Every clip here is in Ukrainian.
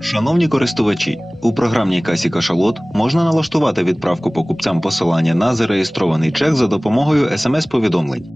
Шановні користувачі, у програмній касі Кашалот можна налаштувати відправку покупцям посилання на зареєстрований чек за допомогою смс-повідомлень.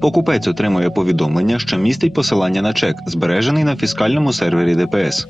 Покупець отримує повідомлення, що містить посилання на чек, збережений на фіскальному сервері ДПС.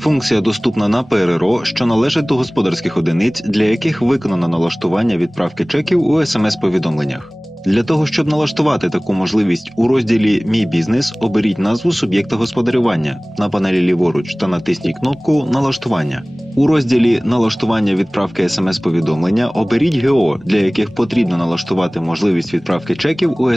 Функція доступна на ПРРО, що належить до господарських одиниць, для яких виконано налаштування відправки чеків у смс-повідомленнях. Для того, щоб налаштувати таку можливість у розділі Мій бізнес, оберіть назву суб'єкта господарювання на панелі ліворуч та натисніть кнопку Налаштування. У розділі Налаштування відправки смс-повідомлення оберіть ГО, для яких потрібно налаштувати можливість відправки чеків у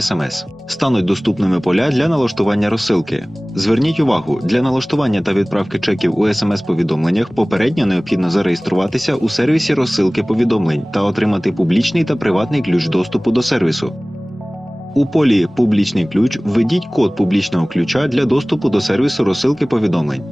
смс. Стануть доступними поля для налаштування розсилки. Зверніть увагу, для налаштування та відправки чеків у смс-повідомленнях попередньо необхідно зареєструватися у сервісі розсилки повідомлень та отримати публічний та приватний ключ доступу до сервісу. У полі Публічний ключ введіть код публічного ключа для доступу до сервісу розсилки повідомлень.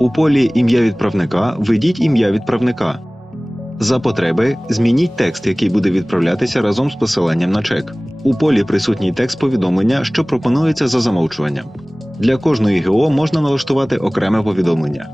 У полі Ім'я відправника введіть ім'я відправника. За потреби змініть текст, який буде відправлятися разом з посиланням на чек. У полі присутній текст повідомлення, що пропонується за замовчуванням. Для кожної ГО можна налаштувати окреме повідомлення.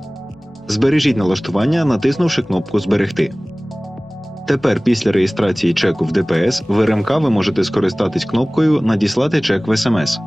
Збережіть налаштування, натиснувши кнопку Зберегти. Тепер після реєстрації чеку в ДПС в РМК ви можете скористатись кнопкою Надіслати чек в СМС,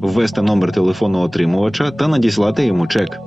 ввести номер телефону отримувача та надіслати йому чек.